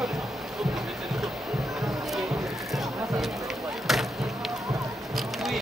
put.